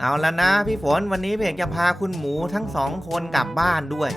เอาแล้วนะพี่ฝนวันนี้เพกจะพาคุณหมูทั้งสองคนกลับบ้านด้วย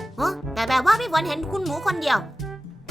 แต่แบบว่าพี่ฝนเห็นคุณหมูคนเดียว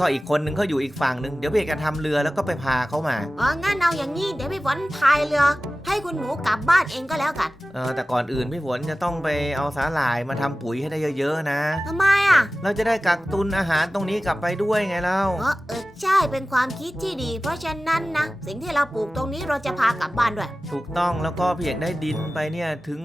ก็อีกคนนึงเขาอยู่อีกฝั่งหนึ่งเดี๋ยวเพกจะทำเรือแล้วก็ไปพาเขามา อ๋อ งั้นเอาอย่างนี้ เดี๋ยวพี่ฝนพายเรือ ให้คุณหมูกลับบ้านเองก็แล้วกันเออแต่ก่อนอื่นพี่ฝนจะต้องไปเอาสาหร่ายมาทำปุ๋ยให้ได้เยอะๆนะ ทำไมอะ เราจะได้กักตุนอาหารตรงนี้กลับไปด้วยไงเล่า อ๋อ เออ ใช่ เป็นความคิดที่ดี เพราะฉะนั้นนะ สิ่งที่เราปลูกตรงนี้เราจะพากลับบ้านด้วย ถูกต้องแล้วก็พี่เอกได้ดินไปเนี่ยถึง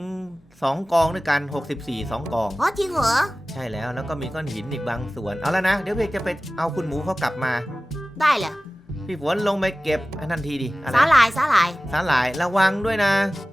2 กองด้วยกัน 64 2 กอง อ๋อจริงเหรอ ใช่แล้วแล้วก็มีก้อนหินอีกบางส่วน เอาแล้วนะ เดี๋ยวพี่เอกจะไปเอาคุณหมูเขากลับมา ได้เลยพี่ฝนลงไปเก็บอันนั้นทีดิอะไรสาหร่ายสาหร่ายสาหร่ายระวังด้วยนะ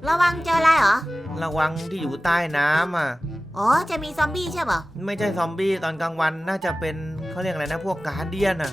ระวังเจออะไรเหรอ ระวังที่อยู่ใต้น้ำอะ อ๋อจะมีซอมบี้ใช่เปล่าไม่ใช่ซอมบี้ตอนกลางวันน่าจะเป็นเขาเรียกอะไรนะพวกการเดียนอะ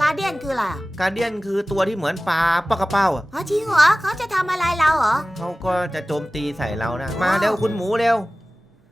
การเดียนคืออะไรอะการเดียนคือตัวที่เหมือนปลาปลากระเป้าอะอ๋อจริงเหรอเขาจะทำอะไรเราเหรอ เขาก็จะโจมตีใส่เรานะ มาอ๋อเร็วคุณหมูเร็ว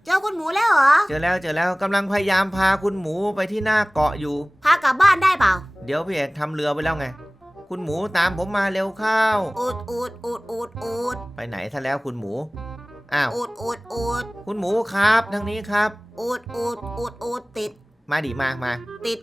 เจอคุณหมูแล้วเหรอ เจอแล้วเจอแล้วกำลังพยายามพาคุณหมูไปที่หน้าเกาะอยู่ พากลับบ้านได้เปล่า เดี๋ยวพี่เอกทำเรือไปแล้วไง คุณหมูตามผมมาเร็วเข้า อูดอูดอูดอูดอูดไปไหนซะแล้วคุณหมู อ้าว อูดอูดอูดคุณหมูครับทางนี้ครับ อูดอูดอูดอูดติด มาดิมามาติด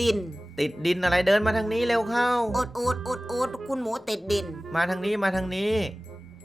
ดิน ติดดินอะไรเดินมาทางนี้เร็วเข้าอูดอูดอูดอูดคุณหมูติดดิน มาทางนี้มาทางนี้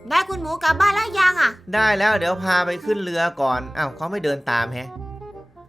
ได้คุณหมูกลับบ้านแล้วยังอะ ได้แล้วเดี๋ยวพาไปขึ้นเรือก่อนอ้าวเขาไม่เดินตามแฮะ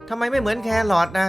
ทำไมไม่เหมือนแครอทนะ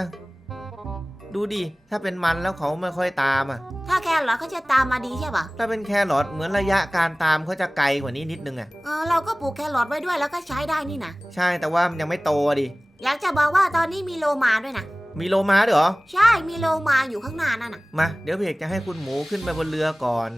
ดูดิถ้าเป็นมันแล้วเขาไม่ค่อยตามอะ ถ้าแครอทเขาจะตามมาดีใช่ปะถ้าเป็นแครอทเหมือนระยะการตามเขาจะไกลกว่านี้นิดนึงอะเออเราก็ปลูกแครอทไว้ด้วยแล้วก็ใช้ได้นี่นะ ใช่แต่ว่ามันยังไม่โตดิ อยากจะบอกว่าตอนนี้มีโลมาด้วยนะ มีโลมาด้วยเหรอ ใช่มีโลมาอยู่ข้างหน้านั่นน่ะมา เดี๋ยวเพกจะให้คุณหมูขึ้นไปบนเรือก่อน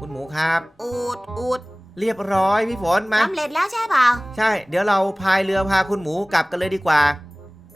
คุณหมูครับ อูดอูดเรียบร้อยพี่ฝนมา สำเร็จแล้วใช่เปล่า ใช่ เดี๋ยวเราพายเรือพาคุณหมูกลับกันเลยดีกว่า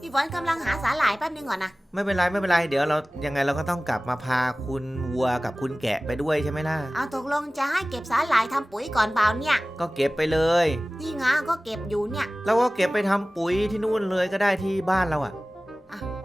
พี่ฝนกำลังหาสาหร่ายแป๊บนึงก่อนนะ ไม่เป็นไรไม่เป็นไร เดี๋ยวเรายังไงเราก็ต้องกลับมาพาคุณวัวกับคุณแกะไปด้วยใช่ไหมล่ะ เอาตกลงจะให้เก็บสาหร่ายทำปุ๋ยก่อนเปล่าเนี่ย ก็เก็บไปเลย นี่ไงก็เก็บอยู่เนี่ย แล้วก็เก็บไปทำปุ๋ยที่นู่นเลยก็ได้ที่บ้านเราอะอะ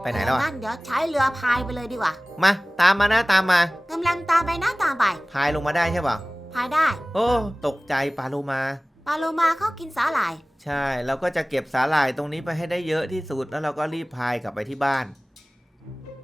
ไปไหนแล้วอะงั้นเดี๋ยวใช้เรือพายไปเลยดีกว่ามา ตามมานะตามมากำลังตามไปนะตามไปพายลงมาได้ใช่ป่ะพายได้โอ้ตกใจปลาโลมา ปลาโลมาเขากินสาหร่าย ใช่เราก็จะเก็บสาหร่ายตรงนี้ไปให้ได้เยอะที่สุดแล้วเราก็รีบพายกลับไปที่บ้าน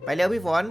ไปเร็วพี่ฝน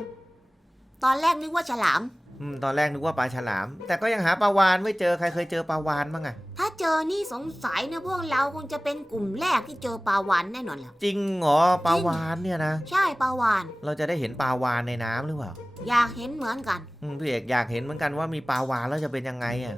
ตอนแรกนึกว่าฉลาม อืมตอนแรกนึกว่าปลาฉลาม แต่ก็ยังหาปลาวานไม่เจอใครเคยเจอปลาวานบ้างอะถ้าเจอนี่สงสัยนะพวกเราคงจะเป็นกลุ่มแรกที่เจอปลาวานแน่นอนแหละจริงเหรอปลาวานเนี่ยนะ ใช่ปลาวาน เราจะได้เห็นปลาวานในน้ำหรือเปล่าอยากเห็นเหมือนกัน อืมพี่เอกอยากเห็นเหมือนกันว่ามีปลาวานแล้วจะเป็นยังไงอะ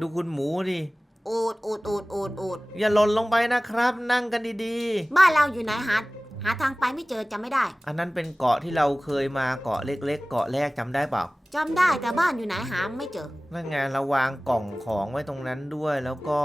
ดูคุณหมูดิอูดอูดอูดอูดอูดอย่าหล่นลงไปนะครับ นั่งกันดีบ้านเราอยู่ไหนหา หาทางไปไม่เจอจำไม่ได้ๆอันนั้นเป็นเกาะที่เราเคยมาเกาะเล็ก ๆ เกาะแรกจำได้เปล่าจำได้แต่บ้านอยู่ไหนหาไม่เจอ นั่นไงเราวางกล่องของไว้ตรงนั้นด้วยแล้วก็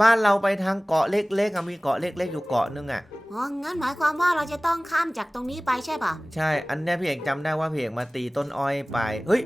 บ้านเราไปทางเกาะเล็กๆอะมีเกาะเล็ก ๆ อยู่เกาะนึงอะอ๋อ งั้นหมายความว่าเราจะต้องข้ามจากตรงนี้ไปใช่เปล่าใช่อันเนี้ยพี่เอกจำได้ว่าพี่เอกมาตีต้นอ้อยไปเฮ้ย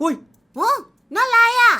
หุยโอ้นั่นอะไรอะ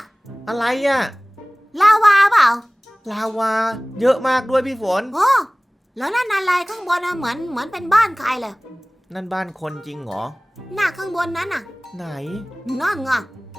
อะไรอะลาวาเปล่าลาวา เยอะมากด้วยพี่ฝนโอ้ แล้วนั่นอะไรข้างบนอะเหมือนเหมือนเป็นบ้านใครเลยนั่นบ้านคนจริงเหรอ หน้าข้างบนนั้นน่ะไหน นั่นไง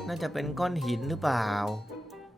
น่าจะเป็นก้อนหินหรือเปล่า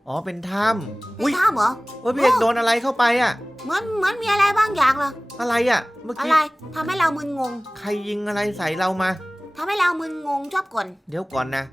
อ๋อ เป็นถ้ำเป็อุ้นยท่าเหรอเฮ้ยพี่เอกโดนอะไรเข้าไปอะเหมือนเหมือนมีอะไรบางอย่างเลยอะไรอะเมื่ออะกี้ไรทำให้เรามึนงง ใครยิงอะไรใส่เรามาทำให้เรามึนงงชอบกลเดี๋ยวก่อนนะ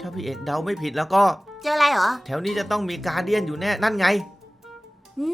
ถ้าพี่เอกเดาไม่ผิดแล้วก็ เจออะไรเหรอ แถวนี้จะต้องมีการเดียนอยู่แน่ นั่นไง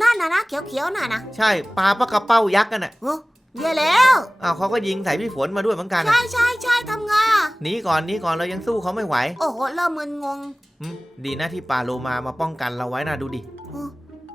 นั่นน่ะนะเขียวๆน่ะนะใช่ปลาปลากระเป้ายักษ์กันน่ะโอ้เยอะแล้วอ้าวเขาก็ยิงใส่พี่ฝนมาด้วยเหมือนกันใช่น่ะใช่ใช่ทำไงอะหนีก่อนหนีก่อนเรายังสู้เขาไม่ไหวโอ้โหเริ่มมึนงงอืมดีนะที่ปลาโลมามาป้องกันเราไว้นะดูดิ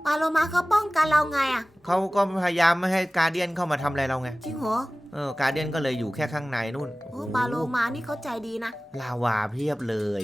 ปาโลมาเขาป้องกันเราไงอะเขาก็พยายามไม่ให้การเดียนเข้ามาทำอะไรเราไงจริงเหรอเออการเดียนก็เลยอยู่แค่ข้างในนู่นโอ้ปาโลมานี่เขาใจดีนะลาวาเพียบเลย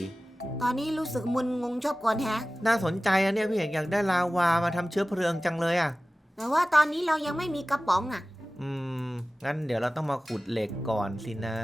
ตอนนี้รู้สึกมึนงงชอบกลแฮะ น่าสนใจอะเนี่ยพี่เอกอยากได้ลาวามาทำเชื้อเพลิงจังเลยอะแต่ว่าตอนนี้เรายังไม่มีกระป๋องอะ อืม งั้นเดี๋ยวเราต้องมาขุดเหล็กก่อนสินะ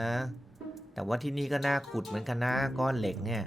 แต่ว่าที่นี่ก็น่าขุดเหมือนกันนะก้อนเหล็กเนี่ย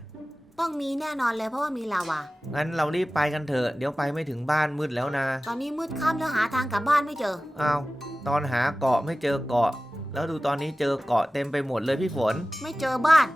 ต้องมีแน่นอนเลยเพราะว่ามีลาวา งั้นเรารีบไปกันเถอะ เดี๋ยวไปไม่ถึงบ้านมืดแล้วนะ ตอนนี้มืดค่ำแล้วหาทางกลับบ้านไม่เจอ อ้าวตอนหาเกาะไม่เจอเกาะ แล้วดูตอนนี้เจอเกาะเต็มไปหมดเลยพี่ฝน ไม่เจอบ้าน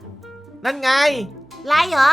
นั่นไง ไรเหรอ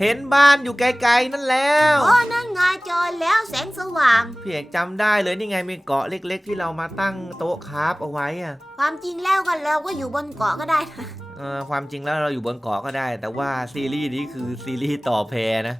เห็นบ้านอยู่ไกลๆนั่นแล้วโอ้นั่นไงเจอแล้วแสงสว่าง พี่เอกจำได้เลยนี่ไงมีเกาะเล็ก ๆ ที่เรามาตั้งโต๊ะคราฟเอาไว้อะความจริงแล้วกันเราก็อยู่บนเกาะก็ได้นะเออความจริงแล้วเราอยู่บนเกาะก็ได้ แต่ว่าซีรีส์นี้คือซีรีส์ต่อแพนะ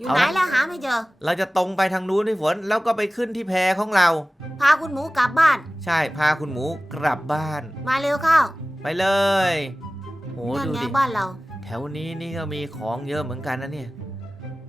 อยู่เอาไหนละ แล้วหาไม่เจอ เราจะตรงไปทางนู้นพี่ฝนแล้วก็ไปขึ้นที่แพของเรา พาคุณหมูกลับบ้าน ใช่พาคุณหมูกลับบ้าน มาเร็วเข้าไปเลยโหนั่นดูไงดิบ้านเรา แถวนี้นี่ก็มีของเยอะเหมือนกันนะเนี่ย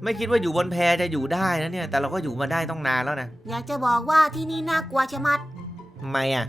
ไม่คิดว่าอยู่บนแพจะอยู่ได้นะเนี่ย แต่เราก็อยู่มาได้ต้องนานแล้วนะอยากจะบอกว่าที่นี่น่ากลัวชะมัดทำไมอะ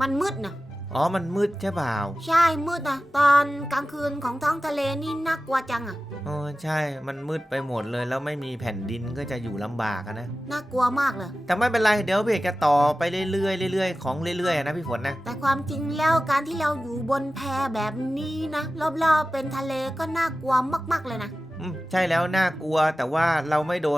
มันมืดนะ อ๋อ มันมืดใช่เปล่าใช่มืดนะตอนกลางคืนของท้องทะเลนี่น่ากลัวจังอะอ๋อใช่ มันมืดไปหมดเลยแล้วไม่มีแผ่นดินก็จะอยู่ลำบากอะนะ น่ากลัวมากเลย แต่ไม่เป็นไร เดี๋ยวพี่เอกจะต่อไปเรื่อยๆเรื่อยๆของเรื่อยๆอะนะพี่ฝนนะ แต่ความจริงแล้วการที่เราอยู่บนแพแบบนี้นะรอบๆเป็นทะเลก็น่ากลัวมากๆเลยนะ อืมใช่แล้วน่ากลัวแต่ว่าเราไม่โด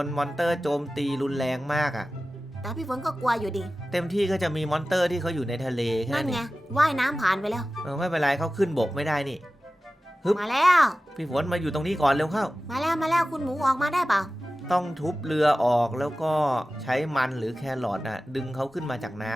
นมอนเตอร์โจมตีรุนแรงมากอะ่ะ แต่พี่ฝนก็กลัวอยู่ดี เต็มที่ก็จะมีมอนเตอร์ที่เขาอยู่ในทะเลแค่นั่นั้นนเอไงงว่ายน้ำผ่านไปแล้ว เออไม่เป็นไรเขาขึ้นบกไม่ได้นี่ฮึบมาแล้ว พี่ฝนมาอยู่ตรงนี้ก่อนเร็วเข้า มาแล้วมาแล้วคุณหมูออกมาได้เปล่า ต้องทุบเรือออกแล้วก็ใช้มันหรือแครอทน่ะ ดึงเขาขึ้นมาจากน้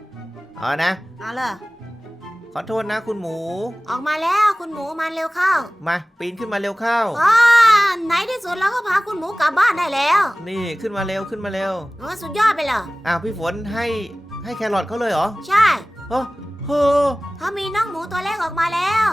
ำเอานะ เอาเลย ขอโทษนะคุณหมู ออกมาแล้วคุณหมูมาเร็วเข้ามาปีนขึ้นมาเร็วเข้าว้าไหนที่สุดเราก็พาคุณหมูกลับบ้านได้แล้วนี่ขึ้นมาเร็วขึ้นมาเร็ว โอ้สุดยอดไปเลยอ้าวพี่ฝนให้ให้แครอทเขาเลยเหรอใช่โอ้โหเขามีน้องหมูตัวเล็กออกมาแล้ว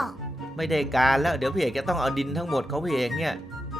ไม่ได้การแล้วเดี๋ยวพี่เอกจะต้องเอาดินทั้งหมดของพี่เอกเนี่ย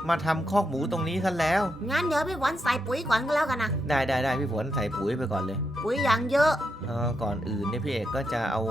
มาทำคอกหมูตรงนี้ซะแล้ว งั้นเดี๋ยวพี่ฝนใส่ปุ๋ยก่อนก็แล้วกันนะได้ได้ได้พี่ฝนใส่ปุ๋ยไปก่อนเลย ปุ๋ยอย่างเยอะ เออก่อนอื่นเนี่ยพี่เอกก็จะเอา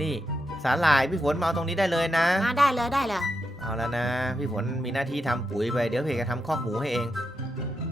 นี่สาหร่ายพี่ฝนมาเอาตรงนี้ได้เลยนะ มาได้เลยได้เลยเอาแล้วนะ พี่ฝนมีหน้าที่ทำปุ๋ยไปเดี๋ยวพี่เอกจะทำคอกหมูให้เอง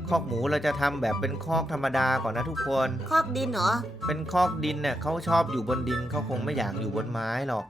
คอกหมูเราจะทำแบบเป็นคอกธรรมดาก่อนนะทุกคน คอกดินเหรอ เป็นคอกดินเนี่ยเขาชอบอยู่บนดินเขาคงไม่อยากอยู่บนไม้หรอก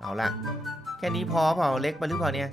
เอาละแค่นี้พอเปล่าเล็กไปหรือเปล่าเนี่ย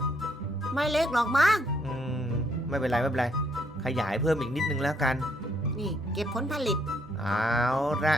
ไม่เล็กหรอกมั้งอืมไม่เป็นไรไม่เป็นไรขยายเพิ่มอีกนิดนึงแล้วกัน นี่เก็บผลผลิต เอาละ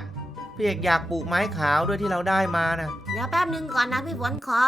พี่เอกอยากปลูกไม้ขาวด้วยที่เราได้มานะเดี๋ยวแป๊บหนึ่งก่อนนะพี่ฝนขอ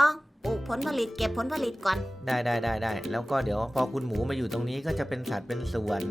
ปลูกผลผลิตเก็บผลผลิตก่อน ได้ได้ได้ได้แล้วก็เดี๋ยวพอคุณหมูมาอยู่ตรงนี้ก็จะเป็นสัตว์เป็นส่วน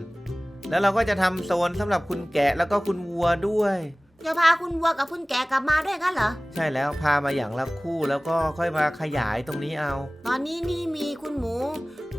แล้วเราก็จะทำโซนสำหรับคุณแกะแล้วก็คุณวัวด้วย จะพาคุณวัวกับคุณแกกลับมาด้วยกันเหรอ ใช่แล้วพามาอย่างละคู่แล้วก็ค่อยมาขยายตรงนี้เอา ตอนนี้นี่มีคุณหมู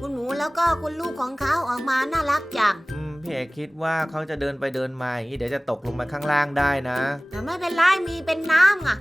คุณหมูแล้วก็คุณลูกของเขาออกมาน่ารักจัง อืม พี่เอกคิดว่าเขาจะเดินไปเดินมาอย่างนี้เดี๋ยวจะตกลงมาข้างล่างได้นะ แต่ไม่เป็นไรมีเป็นน้ำอะ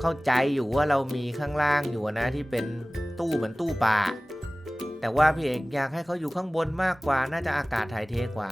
เข้าใจอยู่ว่าเรามีข้างล่างอยู่นะที่เป็นตู้เหมือนตู้ปลาแต่ว่าพี่เอกอยากให้เขาอยู่ข้างบนมากกว่าน่าจะอากาศถ่ายเทกว่า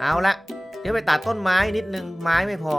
เอาละเดี๋ยวไปตัดต้นไม้นิดนึงไม้ไม่พอ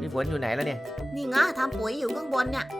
พี่ฝนอยู่ไหนแล้วเนี่ย นี่ไงทำปุ๋ยอยู่ข้างบนเนี่ยเ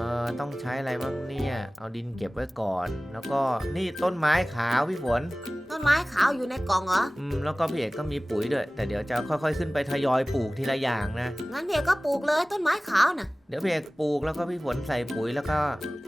อ่อต้องใช้อะไรบ้างเนี่ย เอาดินเก็บไว้ก่อน แล้วก็นี่ต้นไม้ขาวพี่ฝน ต้นไม้ขาวอยู่ในกล่องเหรอ อืมแล้วก็พี่เอกก็มีปุ๋ยด้วย แต่เดี๋ยวจะค่อยๆ ขึ้นไปทยอยปลูกทีละอย่างนะ งั้นเด็กก็ปลูกเลยต้นไม้ขาวน่ะ เดี๋ยวพี่เอกปลูกแล้วก็พี่ฝนใส่ปุ๋ยแล้วก็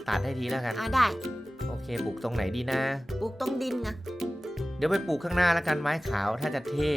ตัดให้ทีแล้วกัน อ่าได้ โอเคปลูกตรงไหนดีนะ ปลูกตรงดินไง เดี๋ยวไปปลูกข้างหน้าแล้วกันไม้ขาวถ้าจะเท่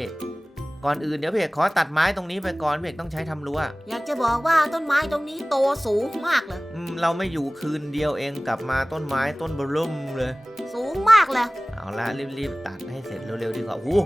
ก่อนอื่นเดี๋ยวพี่เอกขอตัดไม้ตรงนี้ไปก่อนพี่เอกต้องใช้ทำรั้วอยากจะบอกว่าต้นไม้ตรงนี้โตสูงมากเลย อืมเราไม่อยู่คืนเดียวเองกลับมาต้นไม้ต้นเบอร์เริ่มเลย สูงมากเลย เอาละรีบๆตัดให้เสร็จเร็วๆดีกว่าโอ้โห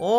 โอ้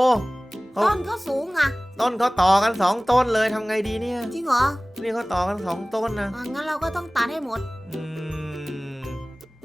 เขาต้นเขาสูงอะ ต้นเขาต่อกันสองต้นเลยทำไงดีเนี่ย จริงเหรอนี่เขาต่อกันสองต้นนะอะงั้นเราก็ต้องตัดให้หมด อืม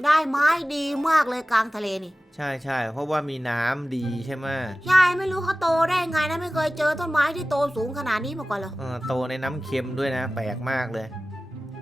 ได้ไม้ดีมากเลยกลางทะเลนี่ ใช่ใช่เพราะว่ามีน้ำดีใช่ไหมใช่ไม่รู้เขาโตได้ไงนะไม่เคยเจอต้นไม้ที่โตสูงขนาดนี้มาก่อนเลยเออโตในน้ำเค็มด้วยนะ แปลกมากเลย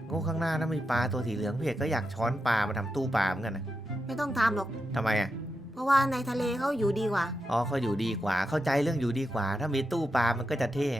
โอ้ข้างหน้าถ้ามีปลาตัวสีเหลืองพี่เอกก็อยากช้อนปลามาทำตู้ปลาเหมือนกันนะไม่ต้องทำหรอก ทำไมอะเพราะว่าในทะเลเขาอยู่ดีกว่าอ๋อเขาอยู่ดีกว่า เข้าใจเรื่องอยู่ดีกว่า ถ้ามีตู้ปลามันก็จะเท่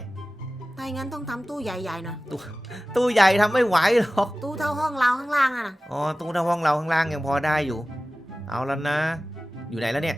ถ้าอย่างนั้นต้องทำตู้ใหญ่ๆหน่อยตู้ใหญ่ทำไม่ไหวหรอก ตู้เท่าห้องเราข้างล่างน่ะนะอ๋อตู้ถ้าห้องเราข้างล่างยังพอได้อยู่ เอาแล้วนะ อยู่ไหนแล้วเนี่ย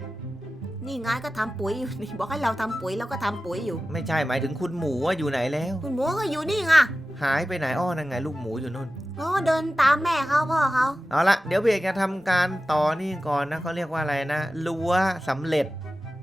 นี่ไงก็ทำปุ๋ยอยู่นี่บอกให้เราทำปุ๋ยเราก็ทำปุ๋ยอยู่ ไม่ใช่หมายถึงคุณหมูว่าอยู่ไหนแล้ว คุณหมูก็อยู่นี่ไงหายไปไหนอ้อนั่นไงลูกหมูอยู่นู่น เขาก็เดินตามแม่เขาพ่อเขาเอาละเดี๋ยวพี่เอกจะทำการต่อนี่ก่อนนะเขาเรียกว่าอะไรนะรั้วสำเร็จ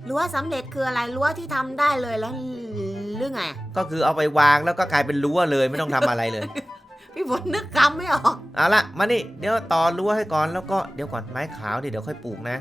รั้วสำเร็จคืออะไรรั้วที่ทำได้เลยแล้วหรือไงอะก็คือเอาไปวางแล้วก็กลายเป็นรั้วเลยไม่ต้องทำอะไรเลย พี่ฝนนึกคำไม่ออก เอาละมานี่เดี๋ยวต่อรั้วให้ก่อนแล้วก็เดี๋ยวก่อนไม้ขาวดิเดี๋ยวค่อยปลูกนะ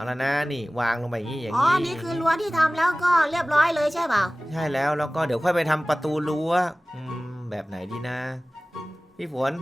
เอาละนะนี่วางลงไปอย่างนี้อย่างอ๋อ นี้ นี่คือรั้วที่ทำแล้วก็เรียบร้อยเลยใช่เปล่า ใช่แล้วแล้วก็เดี๋ยวค่อยไปทำประตูรั้วอืมแบบไหนดีนะ พี่ฝน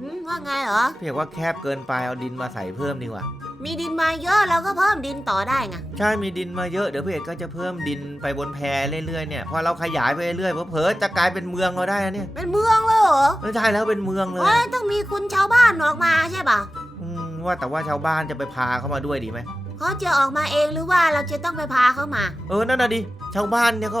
หืม ว่าไงเหรอ พี่เอกว่าแคบเกินไปเอาดินมาใส่เพิ่มดีกว่า มีดินมาเยอะเราก็เพิ่มดินต่อได้ไง ใช่มีดินมาเยอะเดี๋ยวพี่เอกก็จะเพิ่มดินไปบนแพเรื่อยๆเนี่ยพอเราขยายไปเรื่อยๆเผลอๆจะกลายเป็นเมืองเราได้นะเนี่ยเป็นเมืองเลยเหรอเออใช่แล้วเป็นเมืองเลยเอ้ยต้องมีคุณชาวบ้านออกมาใช่เปล่าอืมว่าแต่ว่าชาวบ้านจะไปพาเขามาด้วยดีไหม เขาจะออกมาเองหรือว่าเราจะต้องไปพาเขามาเออนั่นน่ะดิชาวบ้านเนี่ยเขา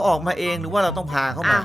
ออกมาเองหรือว่าเราต้องพาเขามา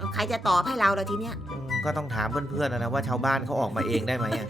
อ้าวใครจะตอบให้เราล่ะทีเนี้ยอืมก็ต้องถามเพื่อนๆนะนะว่าชาวบ้านเขาออกมาเองได้ไหมอะ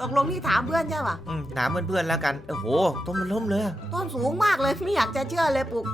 ตกลงที่ถามเพื่อนใช่ป่ะอืมถามเพื่อนๆแล้วกันโอ้โหต้นมันล่มเลยอะต้นสูงมากเลยไม่อยากจะเชื่อเลยปลูก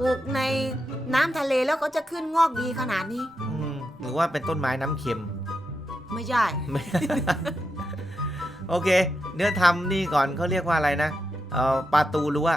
ปลูกในน้ำทะเลแล้วก็จะขึ้นงอกดีขนาดนี้ อืมหรือว่าเป็นต้นไม้น้ำเค็ม ไม่ใช่โอเค เนื้อทำนี่ก่อนเขาเรียกว่าอะไรนะ เอ่อประตูรั้ว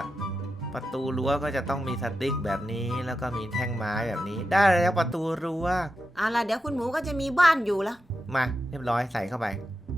ประตูรั้วก็จะต้องมีสติ๊กแบบนี้ แล้วก็มีแท่งไม้แบบนี้ ได้แล้วประตูรั้วเอาล่ะเดี๋ยวคุณหมูก็จะมีบ้านอยู่แล้วมาเรียบร้อยใส่เข้าไป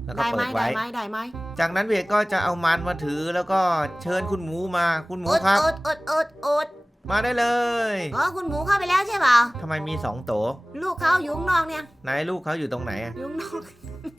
แล้วก็ได้ไหมเปิดได้ไว้ ไหมได้ไหมจากนั้นเวกก็จะเอามันมาถือแล้วก็เชิญคุณหมูมาคุณหมูอดครับ อดอดอดอดมาได้เลยอ๋อคุณหมูเข้าไปแล้วใช่เปล่าทำไมมีสองโตลูกเขาอยู่ข้างนอกเนี่ยไหนลูกเขาอยู่ตรงไหนอะอยู่ข้างนอก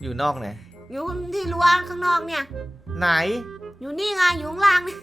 อยู่นอกไหนอยู่ที่รั้วข้างนอกเนี่ย ไหน อยู่นี่ไงอยู่ข้างล่างนี่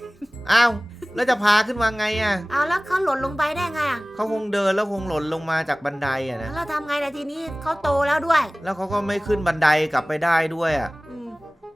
อ้าวแล้วจะพาขึ้นมาไงอะเอาแล้วเขาหล่นลงไปได้ไงอะเขาคงเดินแล้วคงหล่นลงมาจากบันไดอะนะแล้วทำไงล่ะทีนี้เขาโตแล้วด้วยแล้วเขาก็ไม่ขึ้นบันไดกลับไปได้ด้วยอะอืม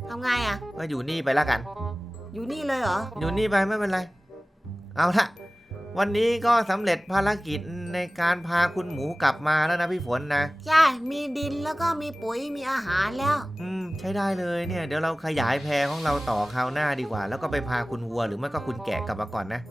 ทำไงอะก็อยู่นี่ไปแล้วกัน อยู่นี่เลยเหรออยู่นี่ไปไม่เป็นไร เอาละ วันนี้ก็สำเร็จภารกิจในการพาคุณหมูกลับมาแล้วนะพี่ฝนนะใช่ มีดินแล้วก็มีปุ๋ยมีอาหารแล้ว อืมใช้ได้เลยเนี่ย เดี๋ยวเราขยายแพรของเราต่อคราวหน้าดีกว่า แล้วก็ไปพาคุณวัวหรือไม่ก็คุณแกะกลับมาก่อนนะ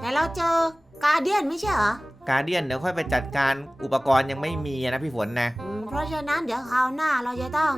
แต่เราเจอกาเดียนไม่ใช่เหรอ การเดียนเดี๋ยวค่อยไปจัดการอุปกรณ์ยังไม่มีนะพี่ฝนนะ อืมเพราะฉะนั้นเดี๋ยวคราวหน้าเราจะต้อง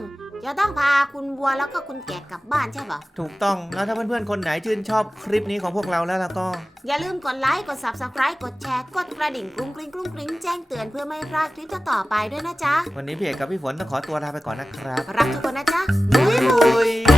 จะต้องพาคุณบัวแล้วก็คุณแกะกลับบ้านใช่ปะถูกต้องแล้วถ้าเพื่อนๆคนไหนชื่นชอบคลิปนี้ของพวกเราแล้วแล้วก็ อย่าลืมกดไลค์ กด subscribe กดแชร์ กดกระดิ่งกรุ้งกริ้งกรุ้งกริ้งแจ้งเตือนเพื่อไม่พลาดคลิปต่อๆไปด้วยนะจ๊ะ วันนี้พี่เอกกับพี่ฝนต้องขอตัวลาไปก่อนนะครับ รักทุกคนนะจ๊ะบุยบุย